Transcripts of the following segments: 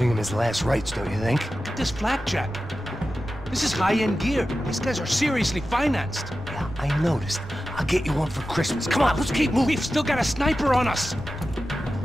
giving him his last rites, don't you think? This blackjack. This is high-end gear. These guys are seriously financed. Yeah, I noticed. I'll get you one for Christmas. Come on, let's keep moving. We've still got a sniper on us.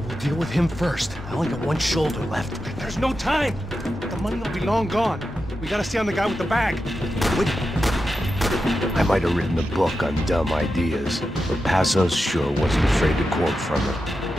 We'll deal with him first. I only got one shoulder left. There's no time. The money will be long gone. We gotta stay on the guy with the bag. Wait. I might have written a book on dumb ideas, but Passos sure wasn't afraid to quote from it.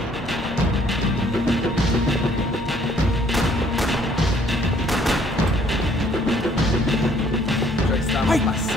Das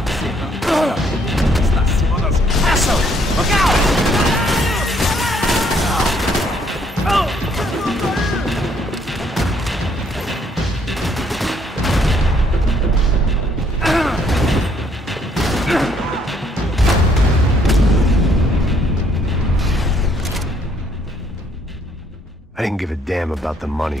I didn't give a damn about the money,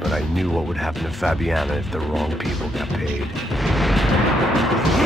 but I knew what would happen to Fabiana if the wrong people got paid.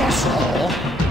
Asshole!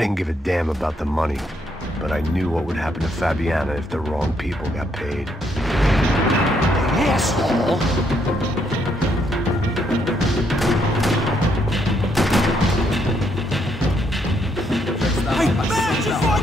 I didn't give a damn about the money, but I knew what would happen to Fabiana if the wrong people got paid. Asshole! Já estava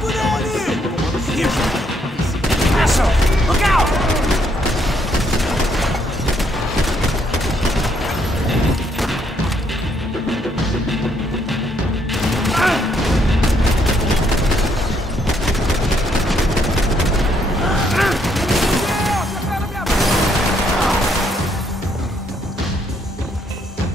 Ai,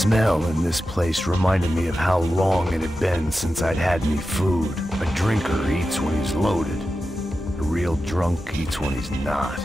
smell in this place reminded me of how long it had been since I'd had any food. A drinker eats when he's loaded. A real drunk eats when he's not.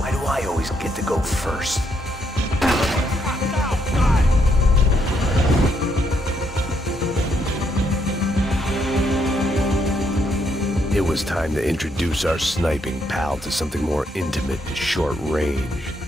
Why do I always get to go first? Was time to introduce our sniping pal to something more intimate and short range.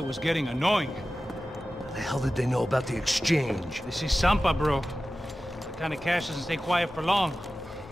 Fight was getting annoying. How the hell did they know about the exchange? This is Sampa, bro. The kind of cash doesn't stay quiet for long.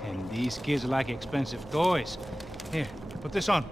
And these kids are like expensive toys. Here, put this on.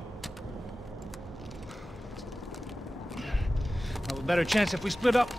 Have a better chance if we split up.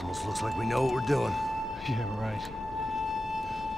Almost looks like we know what we're doing. Yeah, right.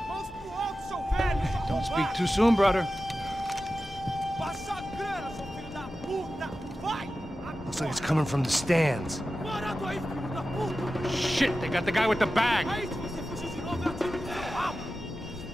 Mãos pro alto, seu velho, seu Don't speak too soon, brother. Looks like it's coming from the stands. Parado aí, filho da puta! Shit, they got the guy with the bag. Aí, se você fugir de novo, eu atiro no seu rabo!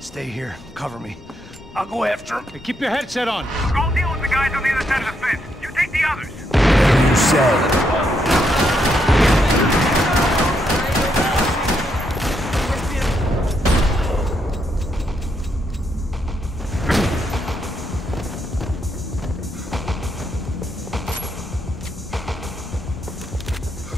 Stay here. Cover me. I'll go after him. Hey, keep your headset on. Go deal with the guys on the other side of the fence. You take the others. Whatever you say.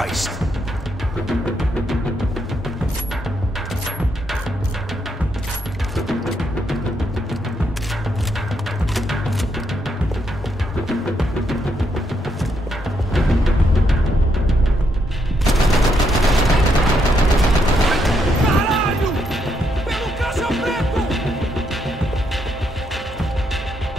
Christ.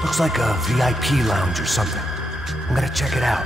Looks like a VIP lounge or something. I'm gonna check it out.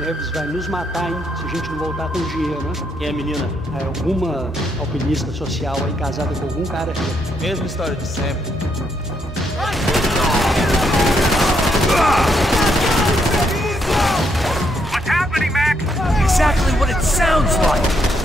Neves vai nos matar, hein? Se a gente não voltar com dinheiro, né? E a menina? É alguma alpinista social aí casada com algum cara aqui. Mesma história de sempre. What's happening, Mac? Exactly what it sounds like!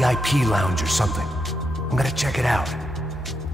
VIP lounge or something. I'm gonna check it out.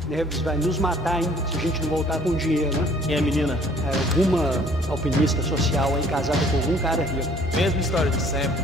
Neves vai nos matar, hein? Se a gente não voltar com dinheiro, né? E a menina? É alguma alpinista social aí casada com algum cara rico. Mesma história de sempre.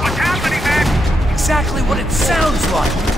What's happening, Mac? Exactly what it sounds like!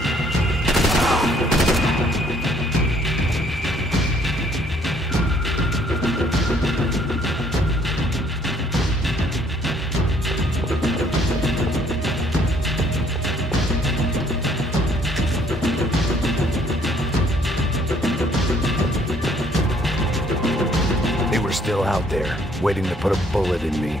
Waiting to put a bullet in me.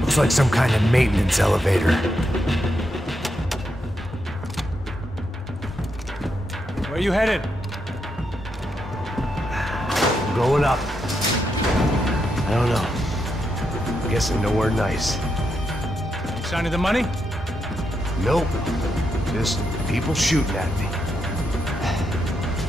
Looks like some kind of maintenance elevator. Where are you headed? I'm going up. I don't know. I'm Guessing nowhere nice. Sign of the money? Nope. Just people shooting at me.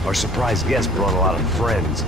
Our surprise guest brought a lot of friends.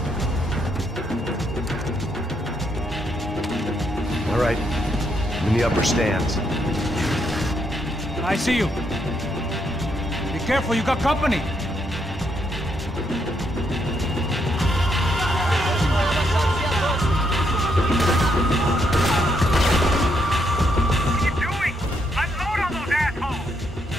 All right. I'm in the upper stands. I see you. Be careful, you got company.